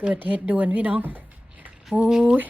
เกิดเหตุด่วนพี่น้อง โอ้ย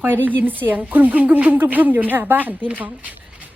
คอยได้ยินเสียงคลุมคลุมคลุมคลุมคลุมคลุมอยู่หน้าบ้านพี่น้อง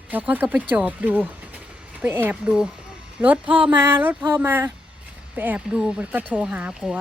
แล้วค่อยก็ไปจอบดู ไปแอบดู รถพ่อมารถพ่อมา ไปแอบดูมันก็โทรหาผัว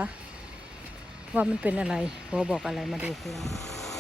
ว่ามันเป็นอะไรผัวบอกอะไรมาดูพี่น้อง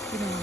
พี่น้อง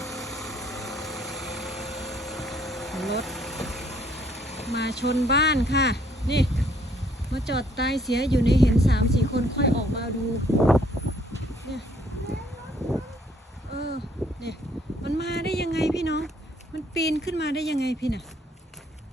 รถมาชนบ้านค่ะ นี่ มาจอดตายเสียอยู่ในเห็นสามสี่คนค่อยออกมาดู เนี่ยเออเนี่ยมันมาได้ยังไงพี่น้อง มันปีนขึ้นมาได้ยังไงพี่น่ะ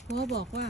เพราะว่าบอกว่า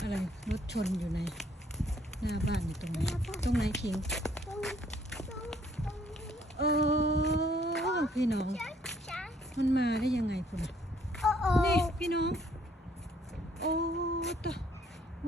อะไรรถชนอยู่ใน หน้าบ้านอยู่ตรงไหนตรงไหนคิงเออพี่น้อง มันมาได้ยังไงคุณน่ะนี่พี่น้อง โอ้ตะ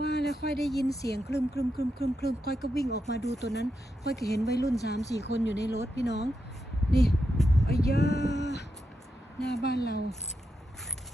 ว่าแล้วค่อยได้ยินเสียงคลึมคลึมคลึมคลึมคลึมค่อยก็วิ่งออกมาดูตัวนั้น ค่อยก็เห็นวัยรุ่นสามสี่คนอยู่ในรถพี่น้อง นี่อายาหน้าบ้านเรา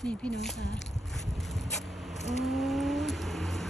นี่พี่น้องคะโอ้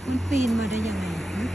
มันปีนมาได้ยังไงฮะ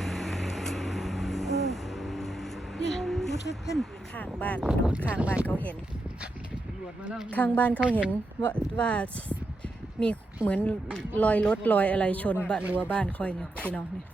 โอ้เนี่ยรถเพื่อนข้างบ้านพี่น้องข้างบ้านเขาเห็นข้างบ้านเขาเห็นว่าว่า มีเหมือนรอยรถรอยอะไรชนบ้านรั้วบ้านค่อยเนี่ยพี่น้องเนี่ย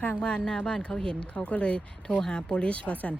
ข้างบ้านหน้าบ้านเขาเห็นเขาก็เลยโทรหา police ว่าสัน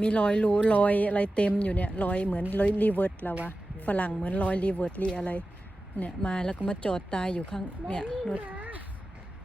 มีรอยรูรอยอะไรเต็มอยู่เนี่ยรอยเหมือนรอยรีเวิร์สแล้ววะฝรั่งเหมือนรอยรีเวิร์สรีอะไร เนี่ยมาแล้วก็มาจอดตายอยู่ข้างเนี่ยรถ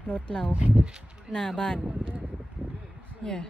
รถเราหน้าบ้านเนี่ย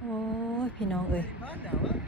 โอ้ยพี่น้องเอ้ย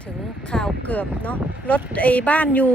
ถึงข่าวเกือบเนาะรถไอ้บ้านอยู่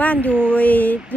บ้านอยู่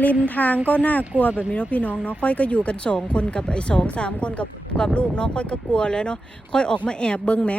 ริมทางก็น่ากลัวแบบนี้เนาะพี่น้องเนาะค่อยก็อยู่กันสองคนกับไอ้สองสามคนกับกับลูกเนาะค่อยก็กลัวแล้วเนาะค่อยออกมาแอบเบิ้งแหม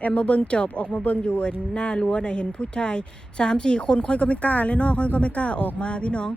แอบมาเบิ้งจอบออกมาเบิ้งอยู่หน้ารั้วน่ะเห็นผู้ชายสามสี่คนค่อยก็ไม่กล้าเลยเนาะค่อยก็ไม่กล้าออกมาพี่น้อง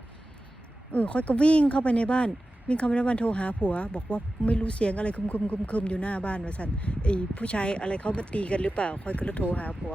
เออค่อยก็วิ่งเข้าไปในบ้านวิ่งเข้าไปในบ้านโทรหาผัว บอกว่าไม่รู้เสียงอะไรคุมคุมคุมคุมอยู่หน้าบ้านว่าสันไอ้ผู้ชายอะไรเขามาตีกันหรือเปล่าค่อยก็เลยโทรหาผัว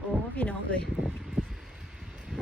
โอ้พี่น้องเอ้ย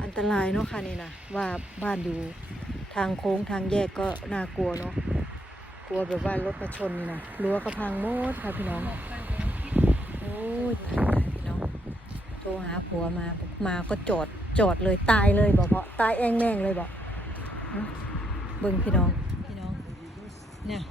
อันตรายเนาะค่ะนี่นะว่าบ้านอยู่ทางโค้งทางแยกก็น่ากลัวเนาะกลัวแบบว่ารถมาชนนี่นะรั้วก็พังหมดค่ะพี่น้องโอ้ยตายพี่น้องโทรหาผัวมามาก็จอดจอดเลยตายเลยบอกเพราะตายแองแม่งเลยบอกฮะเบิ่งพี่น้องพี่น้องเนี่ย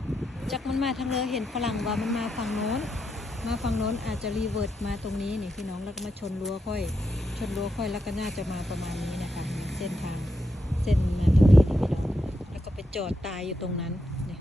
จักมันมาทางเลยเห็นฝรั่งว่ามันมาฝั่งโน้น มาฝั่งโน้นอาจจะรีเวิร์ดมาตรงนี้นี่พี่น้องแล้วก็มาชนรั้วค่อย นรั้วค่อยแล้วก็น่าจะมาประมาณนี้นะคะ เส้นทางเส้นมาตรงนี้นี่พี่น้อง แล้วก็ไปจอดตายอยู่ตรงนั้นเนี่ย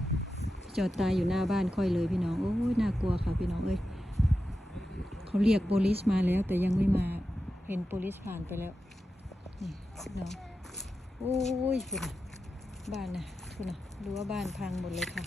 จอดตายอยู่หน้าบ้านค่อยเลยพี่น้องโอ้ยน่ากลัวค่ะพี่น้องเอ้ยเขาเรียกโพลิสมาแล้วแต่ยังไม่มาเห็นโพลิสผ่านไปแล้วนี่พี่น้องโอ้ยคุณบ้านนะคุณนะรั้วบ้านพังหมดเลยค่ะ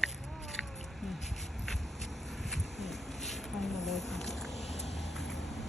พังหมดเลยค่ะ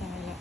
ตายแล้ว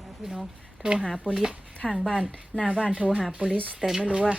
แล้ว พี่น้อง โทรหาโปลิสข้างบ้าน หน้าบ้านโทรหาโปลิส แต่ไม่รู้ว่า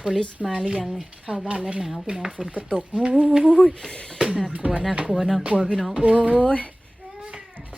โปลิสมาหรือยังเข้าบ้านแล้วหนาวพี่น้องฝนก็ตกโอ้ยน่ากลัวน่ากลัวน่ากลัวพี่น้อง โอ้ย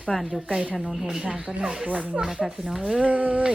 บ้านอยู่ไกลถนนหนทางก็น่ากลัวอย่างนี้นะคะพี่น้องเอ้ย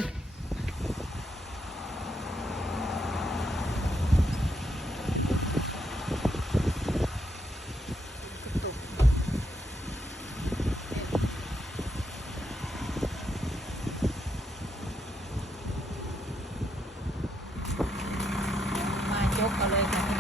มายกเอาเลยค่ะพี่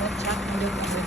น้องรถชักยกเอาเลย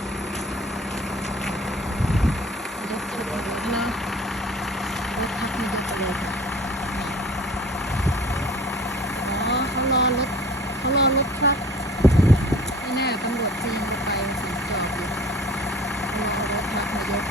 ยกเอาเลยนะรถชักมายกเอาเลยค่ะอ๋อเขารอรถเขารอรถครับแน่ตำรวจจีนไปสิจอดอยู่เขารอรถครับมายก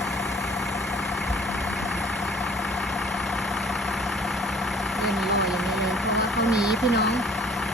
นี่มาเลยอย่างนี้เลยเพราะว่าเขาหนีพี่น้อง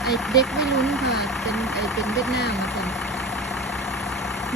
ไอเด็กไม่รุ้นค่ะ เป็นไอเป็นเวียดนามมาเป็น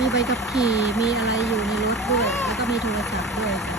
มีใบขับขี่มีอะไรอยู่ในรถด้วย แล้วก็มีโทรศัพท์ด้วยค่ะ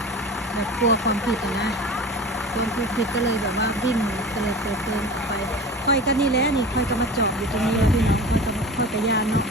แบบกลัวความผิดอะนะโดนผู้ผิดก็เลยแบบว่าวิ่งก็เลยเปิดเพลิงออกไปค่อยก็นี่แหละนี่ค่อยก็มาจอดอยู่ตรงนี้เลยพี่น้องค่อยก็มาค่อยกระยานเนาะ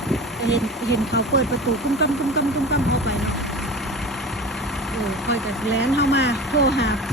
เห็นเห็นเขาเปิดประตูกุ้มกั้มกุ้มกั้มกุ้มกั้มเข้าไปเนาะเออค่อยกับแลนเข้ามาโทรหาโผ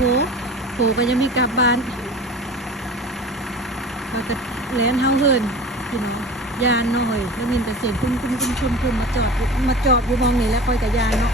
โผก็ยังมีกลับบ้านแล้วก็แลนเข้าเฮินพี่น้อง ยานเนาะเฮ้ยแล้วมีแต่เสียงกุ้มกุ้มกุ้มชมชมมาจอดมาจอดอยู่มองนี่แล้วคอยกับยานเนาะ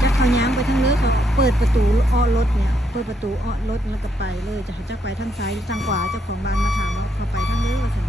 จักเขาย้างไปทางเลือเขาเปิดประตูอ้อรถเนี่ย เปิดประตูอ้อรถแล้วก็ไปเลยจะจะไปทางซ้ายหรือทางขวาเจ้าของบ้านมาถามว่าเขาไปทางเลือว่าสิ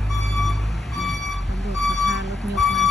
ตำรวจเขาพารถยกมา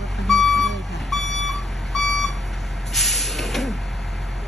รถบรรทุกเลยค่ะ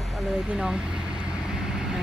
กเอาเลยพี่น้องอะ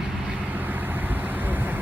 นี่ค่ะ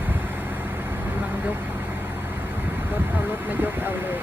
กำลังยกรถเอารถมายกเอาเลย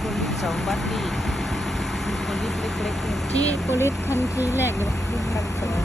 คนที่สองบัตตี้คนที่เล็กๆเนี่ย ที่ โปลิสคันที่แรกหรือว่าคันสอง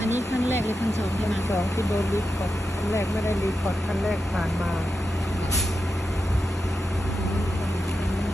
อันนี้คันแรกหรือคันสองที่คันมา สองคือโดนรีพอร์ตคันแรกไม่ได้รีพอร์ตคันแรกผ่านมา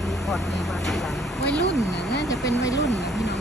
รีพอร์ตมาทีหลังวัยรุ่นน่ะน่าจะเป็นวัยรุ่นนะพี่น้อง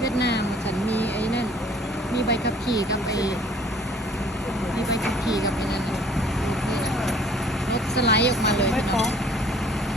เวียดนามฉันมีไอ้นั่น มีใบขับขี่กับไอ้มีใบขับขี่กับไอ้นั่นน่ะนี่นะรถสไลด์ออกมาเลยไม่พี่ฟ้น้อองง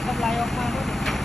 กำไรออกมาด้วยส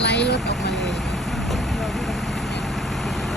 ไลด์รถออกมาเลย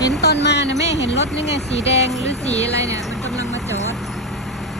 เห็นตอนมานะแม่เห็นรถนี่ไงสีแดงหรือสีอะไรเนี่ย มันกำลังมาจอด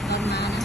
ตอนมานะ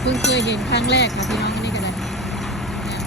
เพิ่งเคยเห็นครั้งแรกค่ะพี่น้องนี่ก็ได้เนี่ย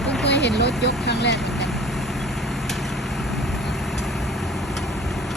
เพิ่งเคยเห็นรถยกครั้งแรกเหมือนกัน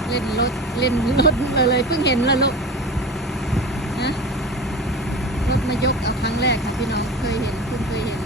เล่นรถเล่นรถเลยเพิ่งเห็นแล้วลูกนะรถมา ยกเอาครั้งแรกค่ะพี่น้องเคยเห็นเพิ่งเคยเห็น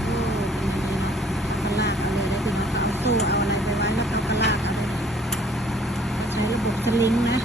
โอ้กระลากเอาเลยแล้วถึงเอาสู้เอาอะไรไปไว้แล้วเอากระลากอาเลยใช้ระบบสลิงนะ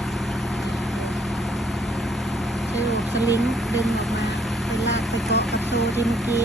สลิงดึงออกมาไปลากไปเกาะกับโซ่ที่เมื่อกี้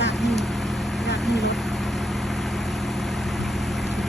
ลากนี่ลากนี่รถ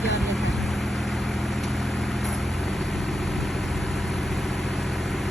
ยอดเลยค่ะ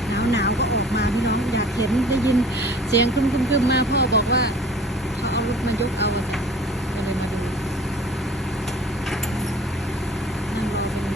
หนาวหนาวก็ออกมาพี่น้องอยากเห็นได้ยินเสียงคึมคึมคึมๆมาพ่อบอกว่าเขาเอารถมายกเอาอะค่ะก็เลยมาดูนั่งรอเลย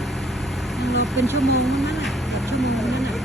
นั่งรอเป็นชั่วโมงนั่นน่ะอบชั่วโมงนั่นน่ะ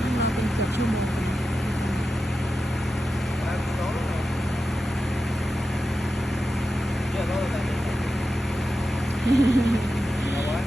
นั่งรอเป็นเกือบชั่วโมง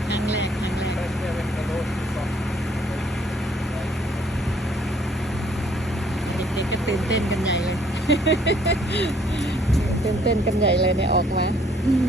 ครั้งแรกครั้งแรกเด็กๆก็ ตื่นเต้นกันใหญ่เลย ตื่นเต้นกันใหญ่เลยเนี่ยออกมาอืม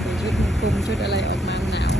ใส่ชุดคลุมชุดอะไรออกมาหนาว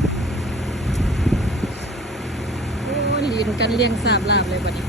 โอ้ลีนกันเลี้ยงสาบลาบเลยวันนี้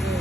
เออ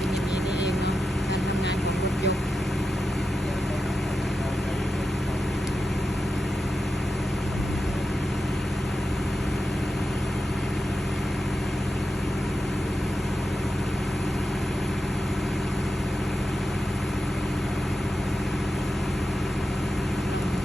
อย่างนี้นี่เองเนาะการทำงานของรถยก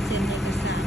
เซ็นเอกสาร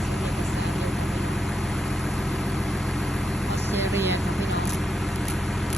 เซ็นเอกสารเลยออสเตรเลียค่ะพี่น้อง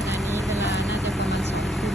เวลานี้เวลาน่าจะประมาณสองทุ่ม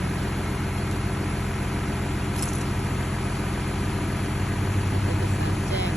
เอกสารแจ้ง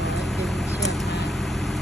แล้วดึงเชือกมา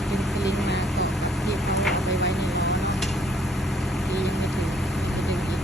ดึงสลิงมาเกาะกับที่เขาเอาไปไว้ในล้อเนาะดียังไม่ถึงก็ดึงอีก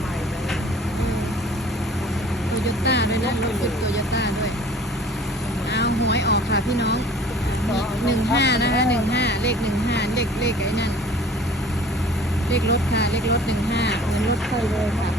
ใหม่เลย โตโยต้าด้วย นะรถเป็นโตโยต้าด้วย เอาหวยออกค่ะพี่น้องหนึ่งห้านะคะหนึ่งห้าเลขหนึ่งห้าเลขเลขไอ้นั่น เลขรถค่ะ เลขรถหนึ่งห้าเหมือนรถโค่อยเลยค่ะ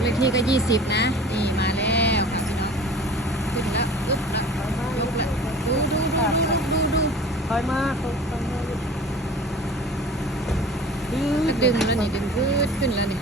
เลขที่ก็ยี่สิบนะ นี่มาแล้วค่ะพี่น้อง ขึ้นแล้วอึ๊บแล้วยกแล้วดูดูดูดูดูดูถอยมากดึงแล้วนี่ดึงขึ้นขึ้นแล้วนี่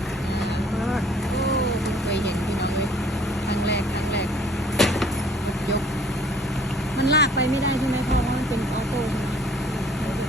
ไปไม่ได้ใช่ไหมพ่อเพราะมันเป็นออโต้ใช่ไ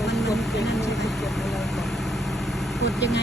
มันกดนนั่นใช่ไหมกดอะดยังไง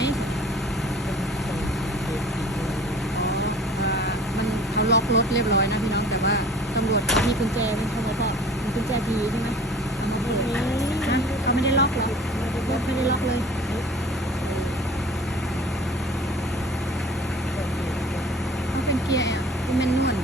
มันเขาล็อกรถเรียบร้อยนะพี่น้องแต่ว่าตำรวจมีกุญแจมันใช่ไหมพ่อมีกุญแจดีใช่ไหมมัเะเขาไม่ได้ล็อกหรอกไม่ได้ล็อกเลยมันเป็นเกียร์อะมันเป็นนวล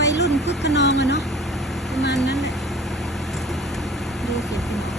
วัยรุ่นพุทธนองอะเนาะประมาณนั้นแหละดูสิ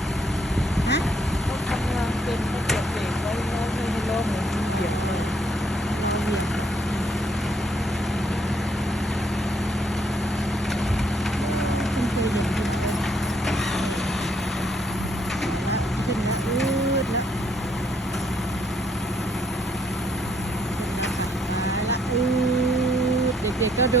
็กๆก็ดู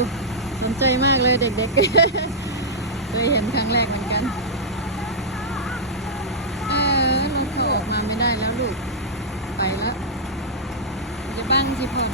สนใจมากเลยเด็กๆเคยเห็นครั้งแรกเหมือนกันเออลงเขาออกมาไม่ได้แล้วลูก ไปแล้วจะบ้างสิพอ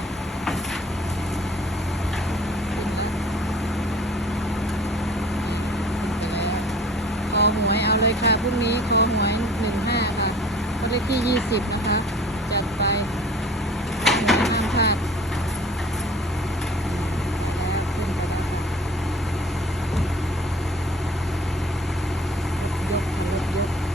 คอหวยเอาเลยค่ะพรุ่งนี้คอหวยหนึ่งห้าค่ะก็เลขที่ยี่สิบนะคะ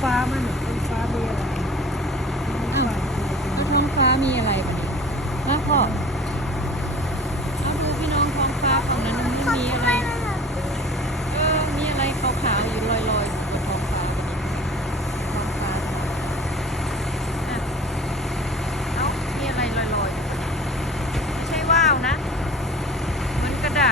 花们。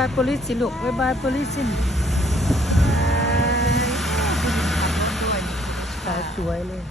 ายโพลิสิลูกบายบายโพลิสสิสาวสวยเลย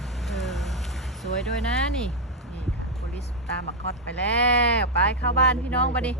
สวยด้วยนะนี่ นี่โพลิสตามมาคอดไปแล้ว ไปเข้าบ้านพี่น้องบัดนี้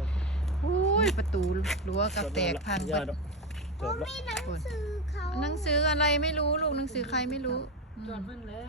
อุ้ยประตูรั้วกับแตกพังหมดหนังสือออะไรไม่รู้ลูกหนังสือใครไม่รู้จนมึนแล้ว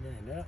เนี่ยเนอะ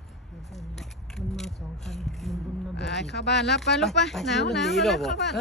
มาสองคันมันบุญมาบิกไปเข้าบ้านแล้วไปลูกไปหนาวหนาวแล้วเข้าบ้าน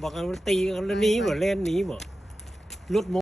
บอกกันว่าตีกันแล้วหนีบ่เล่นหนีบ่รถม